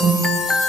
Música